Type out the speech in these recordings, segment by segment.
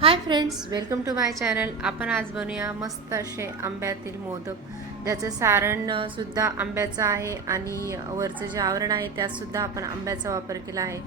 Hi friends welcome to my channel आपण आज बनवूया मस्त असे आंब्यातील मोदक. ज्याचं सारणसुद्धा आंब्याचं आहे आणि वरचं जे आवरण आहे त्यातसुद्धा आपण आंब्याचा वापर केला आहे.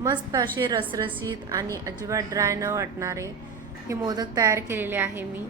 मस्त असे रसरसीत आणि अजिबात ड्राय न वाटणारे हे मोदक तयार केलेले आहे मी.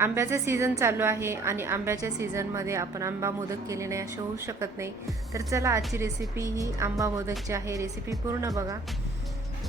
आंब्याचा सीझन चालू आहे आणि आंब्याच्या सीझनमध्ये आपण आंबा मोदक केले नाही असे होऊ शकत नाही. तर चला आजची रेसिपी ही आंबा मोदकची आहे. रेसिपी पूर्ण बघा.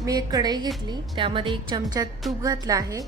मी एक कढई घेतली. त्यामध्ये एक चमचा तूप घातला आहे.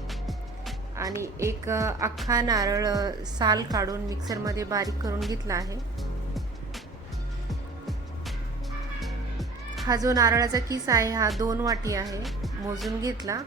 आणि एक अख्खा नारळ साल काढून मिक्सरमध्ये बारीक करून घेतला आहे. हा जो नारळाचा किस आहे हा दोन वाटी आहे. मोजून घेतला.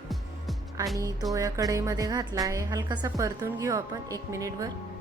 आणि तो या कढईमध्ये घातला आहे. हलकासा परतून घेऊ आपण. एक मिनिटभर.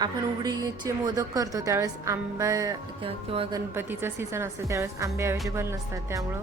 आपण उघडीचे मोदक करतो त्यावेळेस आंबा किंवा- गणपतीचं सीझन असतं त्यावेळेस आंबे अवेलेबल नसतात. त्यामुळं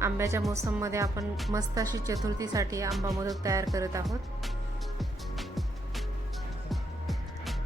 आंब्याच्या मोसममध्ये आपण मस्त अशी चतुर्थीसाठी आंबा मोदक तयार करत आहोत.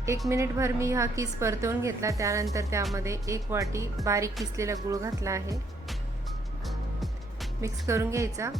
एक मिनिटभर मी हा किस परतवून घेतला त्यानंतर त्यामध्ये एक वाटी बारीक किसलेला गुळ घातला आहे. मिक्स करून घ्यायचा.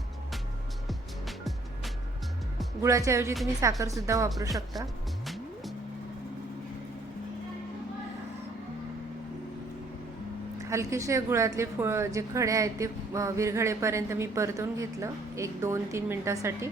गुळाच्या ऐवजी तुम्ही साखरसुद्धा वापरू शकता. हलकेसे गुळातले फळ जे खडे आहेत ते विरघळेपर्यंत मी परतून घेतलं एक दोन तीन मिनटासाठी.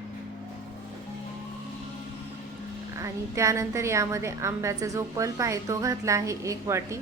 आणि त्यानंतर यामध्ये आंब्याचा जो पल्प आहे तो घातला आहे एक वाटी.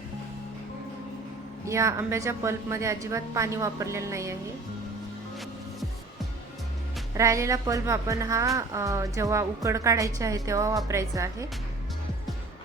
या आंब्याच्या पल्पमध्ये अजिबात पाणी वापरलेलं नाही आहे. राहिलेला पल्प आपण हा जेव्हा उकड काढायची आहे तेव्हा वापरायचा आहे.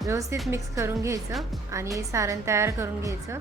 व्यवस्थित मिक्स करून घ्यायचं आणि सारण तयार करून घ्यायचं.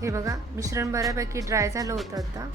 हे बघा मिश्रण बऱ्यापैकी ड्राय झालं होतं आता.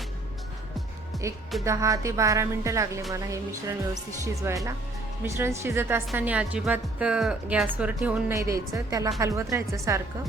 एक दहा ते बारा मिनटं लागले मला हे मिश्रण व्यवस्थित शिजवायला. मिश्रण शिजत असताना अजिबात गॅसवर ठेवून नाही द्यायचं त्याला हलवत राहायचं सारखं.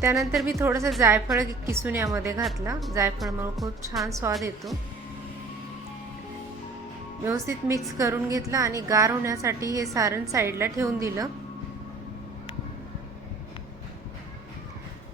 त्यानंतर मी थोडंसं जायफळ किसून यामध्ये घातला. जायफळमुळे खूप छान स्वाद येतो. व्यवस्थित मिक्स करून घेतलं आणि गार होण्यासाठी हे सारण साईडला ठेवून दिलं.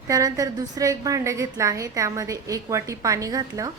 त्यानंतर दुसरं एक भांडं घेतलं आहे. त्यामध्ये एक वाटी पाणी घातलं.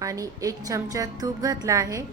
आणि एक चमचा तूप घातला आहे.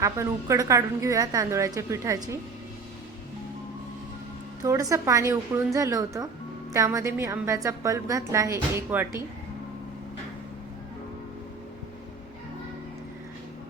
आपण उकड काढून घेऊया तांदूळाच्या पिठाची. थोडंसं पाणी उकळून झालं होतं. त्यामध्ये मी आंब्याचा पल्प घातला आहे एक वाटी.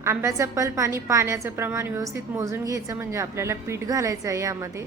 आंब्याचा पल्प आणि पाण्याचं प्रमाण व्यवस्थित मोजून घ्यायचं म्हणजे आपल्याला पीठ घालायचं आहे यामध्ये.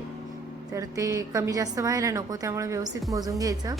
तर ते कमी जास्त व्हायला नको त्यामुळे व्यवस्थित मोजून घ्यायचं.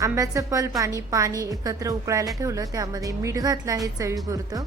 आंब्याचं पल्प आणि पाणी एकत्र उकळायला ठेवलं त्यामध्ये मीठ घातलं आहे चवीपुरतं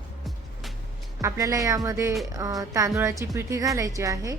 आपल्याला यामध्ये अ, तांदूळाची पिठी घालायची आहे.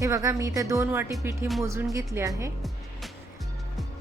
हे बघा मी इथं दोन वाटी पिठी मोजून घेतली आहे.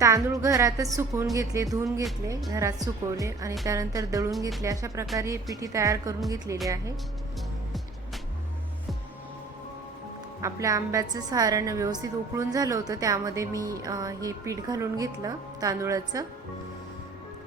तांदूळ घरातच सुकवून घेतले धुवून घेतले घरात सुकवले आणि त्यानंतर दळून घेतले. अशा प्रकारे पिठी तयार करून घेतलेली आहे. आपल्या आंब्याचं सारण व्यवस्थित उकळून झालं होतं त्यामध्ये मी हे पीठ घालून घेतलं तांदूळाचं.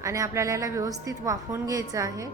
आणि आपल्याला याला व्यवस्थित वाफवून घ्यायचं आहे.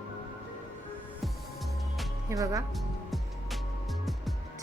हे बघा.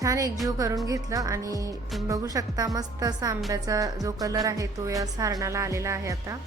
छान एकजीव करून घेतलं आणि तुम्ही बघू शकता मस्त असा आंब्याचा जो कलर आहे तो या सारणाला आलेला आहे आता.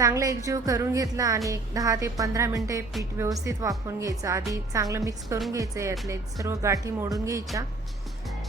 चांगलं एकजीव करून घेतला आणि एक दहा ते पंधरा मिनटे पीठ व्यवस्थित वाफवून घ्यायचं. आधी चांगलं मिक्स करून घ्यायचं यातले सर्व गाठी मोडून घ्यायच्या.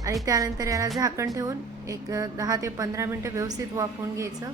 आणि त्यानंतर याला झाकण ठेवून एक दहा ते पंधरा मिनटं व्यवस्थित वाफवून घ्यायचं.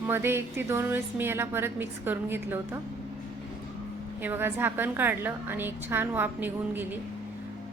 मध्ये एक ते दोन वेळेस मी याला परत मिक्स करून घेतलं होतं. हे बघा झाकण काढलं आणि एक छान वाफ निघून गेली.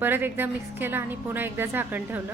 परत एकदा मिक्स केलं आणि पुन्हा एकदा झाकण ठेवलं.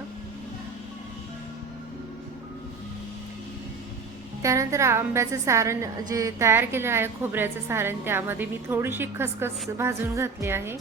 त्यानंतर आंब्याचं सारण जे तयार केलं आहे खोबऱ्याचं सारण त्यामध्ये मी थोडीशी खसखस भाजून घातली आहे.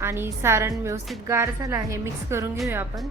आणि सारण व्यवस्थित गार झालं आहे. मिक्स करून घेऊया आपण.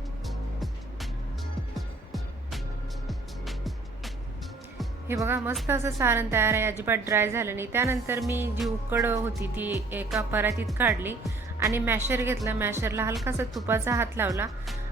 हे बघा मस्त असं सारण तयार आहे. अजिबात ड्राय झालं नाही. त्यानंतर मी जी उकड होती ती एका परातीत काढली. आणि मॅशर घेतलं. मॅशरला हलकासा तुपाचा हात लावला.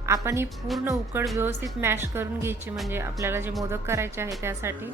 आपण ही पूर्ण उकड व्यवस्थित मॅश करून घ्यायची म्हणजे आपल्याला जे मोदक करायचे आहे त्यासाठी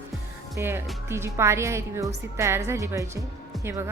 ते ती जी पारी आहे ती व्यवस्थित तयार झाली पाहिजे. हे बघा.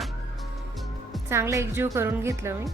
चांगलं एकजीव करून घेतलं मी.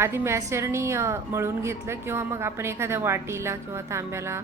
आधी मॅसरनी मळून घेतलं किंवा मग आपण एखाद्या वाटीला किंवा तांब्याला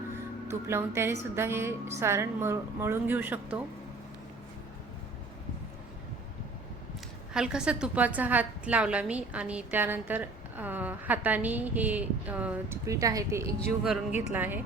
तूप लावून त्याने सुद्धा हे सारण मळ मळून घेऊ शकतो. हलकासा तुपाचा हात लावला मी आणि त्यानंतर हाताने हे पीठ आहे ते एकजीव करून घेतलं आहे.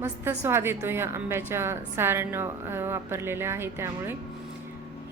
मस्त स्वाद येतो ह्या आंब्याच्या सारण वापरलेलं आहे त्यामुळे.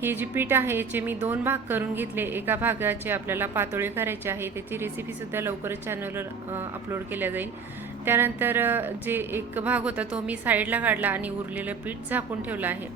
हे जे पीठ आहे याचे मी दोन भाग करून घेतले. एका भागाचे आपल्याला पातोळी करायचे आहे. त्याची रेसिपीसुद्धा लवकरच चॅनलवर अपलोड केल्या जाईल. त्यानंतर जे एक भाग होता तो मी साईडला काढला आणि उरलेलं पीठ झाकून ठेवलं आहे.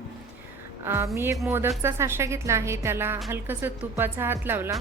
मी एक मोदकचा साशा घेतला आहे त्याला हलकंसं तुपाचा हात लावला.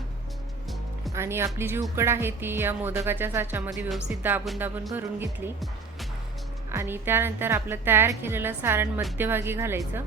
आणि आपली जी उकड आहे ती या मोदकाच्या साच्यामध्ये व्यवस्थित दाबून दाबून भरून घेतली. आणि त्यानंतर आपलं तयार केलेलं सारण मध्यभागी घालायचं.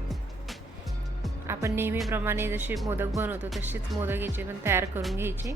आपण नेहमीप्रमाणे जसे मोदक बनवतो तसेच मोदक याचे पण तयार करून घ्यायचे.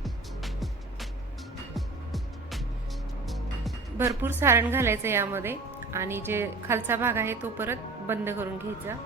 भरपूर सारण घालायचं यामध्ये. आणि जे खालचा भाग आहे तो परत बंद करून घ्यायचा.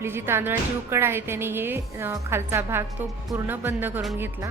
आपली जी तांदळाची उकड आहे त्याने हे खालचा भाग तो पूर्ण बंद करून घेतला.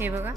हे बघा.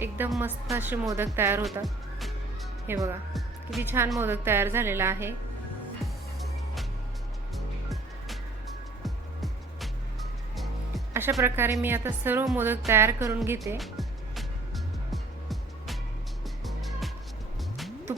एकदम मस्त असे मोदक तयार होतात. हे बघा. किती छान मोदक तयार झालेला आहे. अशा प्रकारे मी आता सर्व मोदक तयार करून घेते.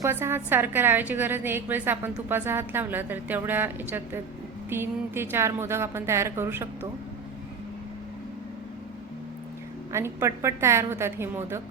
तुपाचा हात सारखा लावायची गरज नाही. एक वेळेस आपण तुपाचा हात लावला तर तेवढ्या याच्यात तीन ते चार मोदक आपण तयार करू शकतो. आणि पटपट तयार होतात हे मोदक.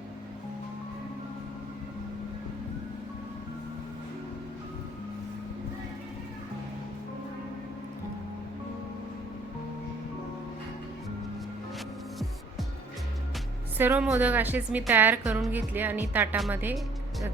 सर्व मोदक असेच मी तयार करून घेतले आणि ताटामध्ये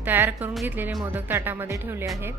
तयार करून घेतलेले मोदक ताटामध्ये ठेवले आहेत.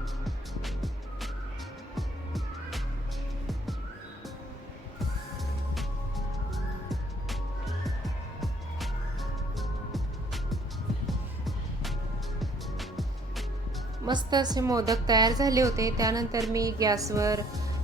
मस्त असे मोदक तयार झाले होते. त्यानंतर मी गॅसवर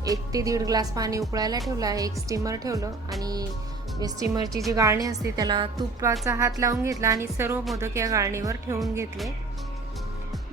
एक ते दीड ग्लास पाणी उकळायला ठेवलं आहे. एक स्टीमर ठेवलं आणि स्टीमरची जी गाळणी असते त्याला तुपाचा हात लावून घेतला आणि सर्व मोदक या गाळणीवर ठेवून घेतले.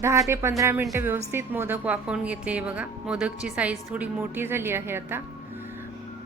दहा ते पंधरा मिनटं व्यवस्थित मोदक वाफवून घेतले बघा. मोदकची साईज थोडी मोठी झाली आहे आता.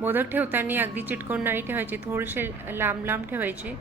मोदक ठेवताना अगदी चिटकवून नाही ठेवायचे थोडेसे लांब लांब ठेवायचे.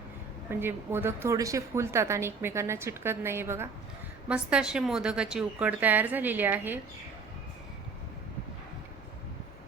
म्हणजे मोदक थोडेसे फुलतात आणि एकमेकांना चिटकत नाही बघा. मस्त अशी मोदकाची उकड तयार झालेली आहे.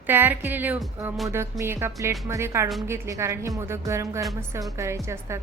तयार केलेले मोदक मी एका प्लेटमध्ये काढून घेतले कारण हे मोदक गरम गरमच सर्व करायचे असतात.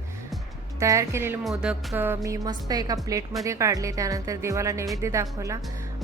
तयार केलेले मोदक मी मस्त एका प्लेटमध्ये काढले. त्यानंतर देवाला नैवेद्य दाखवला.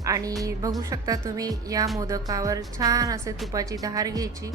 आणि बघू शकता तुम्ही या मोदकावर छान असे तुपाची धार घ्यायची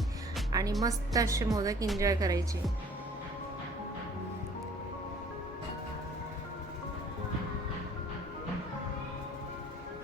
आणि मस्त असे मोदक एन्जॉय करायचे.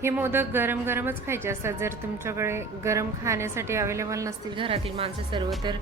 हे मोदक गरम गरमच खायचे असतात. जर तुमच्याकडे गरम खाण्यासाठी अवेलेबल नसतील घरातील माणसं सर्व तर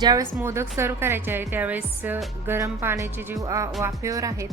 ज्यावेळेस मोदक सर्व करायचे आहे त्यावेळेस गरम पाण्याचे जे वा वाफेवर आहेत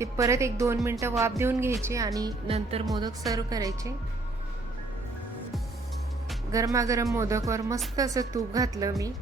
ते परत एक दोन मिनटं वाफ देऊन घ्यायचे आणि नंतर मोदक सर्व करायचे. गरमागरम मोदकवर मस्त असं तूप घातलं मी.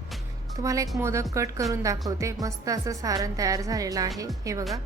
तुम्हाला एक मोदक कट करून दाखवते. मस्त असं सारण तयार झालेलं आहे. हे बघा.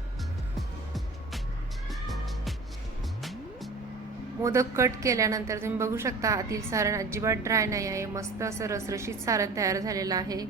मोदक कट केल्यानंतर तुम्ही बघू शकता आतील सारण अजिबात ड्राय नाही आहे. मस्त असं रसरशीत सारण तयार झालेलं आहे.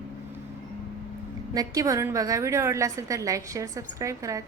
नक्की बनवून बघा. व्हिडिओ आवडला असेल तर लाईक शेअर सबस्क्राईब करा.